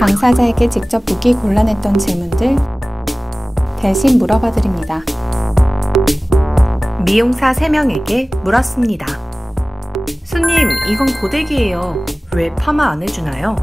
당사자에게 직접 묻기 곤란했던 질문들 대신 물어봐 드립니다. 미용사 3명에게 물었습니다. 손님, 이건 고데기예요. 왜 파마 안 해주나요?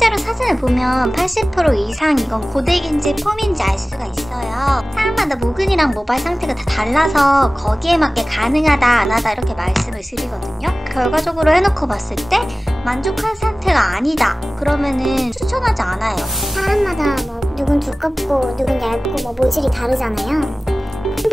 실제로 사진을 보면 80% 이상 이건 고데기인지 폼인지 알 수가 있어요. 사람마다 모근이랑 모발 상태가 다 달라서 거기에 맞게 가능하다 안 하다 이렇게 말씀을 드리거든요. 결과적으로 해놓고 봤을 때 만족한 상태가 아니다. 그러면은 추천하지 않아요. 사람마다 뭐 누군 두껍고 누군 얇고 뭐 모질이 다르잖아요.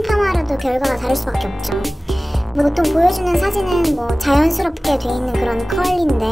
파마라도 결과가 다를 수밖에 없죠. 뭐 보통 보여주는 사진은 뭐 자연스럽게 돼 있는 그런 컬인데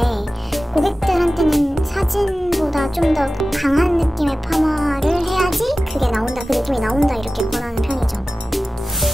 고객들한테는 사진보다 좀 더 강한 느낌의 파마를 해야지 그게 나온다, 그 느낌이 나온다 이렇게 권하는 편이죠.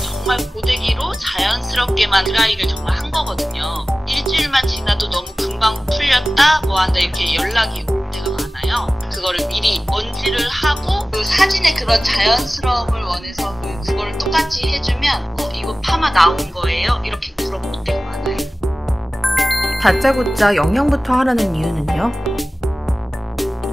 정말 고데기로 자연스럽게만 드라이를 정말 한 거거든요. 일주일만 지나도 너무 금방 풀렸다, 뭐 한다 이렇게 연락이. 그거를 먼지를 하고 그 사진의 그런 자연스러움을 원해서 그, 그거를 똑같이 해주면 어 이거 파마 나온 거예요? 이렇게 물어볼 때가 많아요. 다짜고짜 영양부터 하라는 이유는요?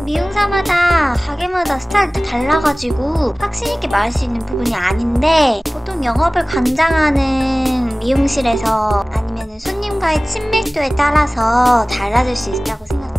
미용사마다 가게마다 스타일 다 달라가지고 확신 있게 말할 수 있는 부분이 아닌데 보통 영업을 관장하는 미용실에서 아니면 손님과의 친밀도에 따라서 달라질 수 있다고 생각해요.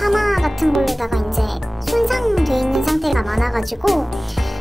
파마 같은 걸로다가 이제 손상돼 있는 상태가 많아가지고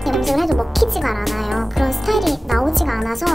염색을 해도 먹히지가 않아요. 그런 스타일이 나오지가 않아서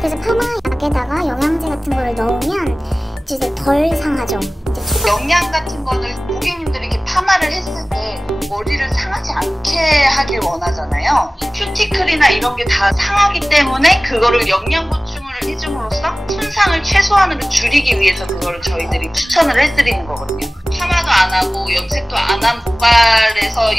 그래서 파마 약에다가 영양제 같은 거를 넣으면 이제 덜 상하죠. 이제 영양 같은 거를 고객님들이 이렇게 파마를 했을 때 머리를 상하지 않게 하길 원하잖아요. 큐티클이나 이런 게 다 상하기 때문에 그거를 영양 보충을 해줌으로써 손상을 최소한으로 줄이기 위해서 그거를 저희들이 추천을 해드리는 거거든요. 파마도 안 하고 염색도 안 한 모발에서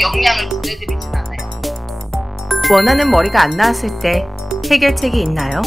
영양을 보내드리진 않아요. 원하는 머리가 안 나왔을 때 해결책이 있나요?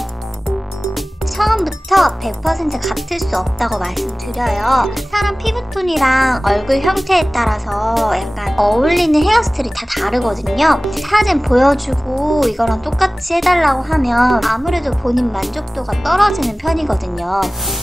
처음부터 100% 같을 수 없다고 말씀드려요. 사람 피부톤이랑 얼굴 형태에 따라서 약간 어울리는 헤어스타일이 다 다르거든요. 사진 보여주고 이거랑 똑같이 해달라고 하면 아무래도 본인 만족도가 떨어지는 편이거든요.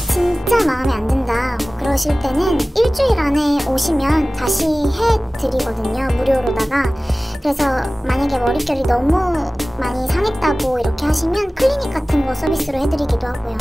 진짜 마음에 안 든다 뭐 그러실 때는 일주일 안에 오시면 다시 해드리거든요 무료로다가 그래서 만약에 머릿결이 너무 많이 상했다고 이렇게 하시면 클리닉 같은 거 서비스로 해드리기도 하고요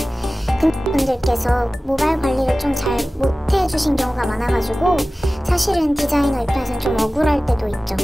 분들께서 모발 관리를 좀 잘 못해 주신 경우가 많아가지고 사실은 디자이너 입장에서는 좀 억울할 때도 있죠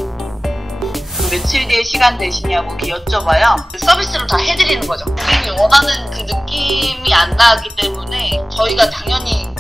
며칠 뒤에 시간 되시냐고 여쭤봐요. 그 서비스로 다 해드리는 거죠. 원하는 그 느낌이 안 나기 때문에 저희가 당연히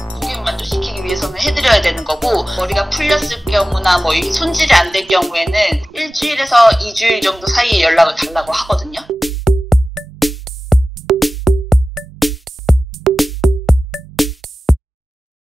고객을 만족시키기 위해서는 해드려야 되는 거고 머리가 풀렸을 경우나 뭐 손질이 안 될 경우에는 일주일에서 2주일 정도 사이에 연락을 달라고 하거든요.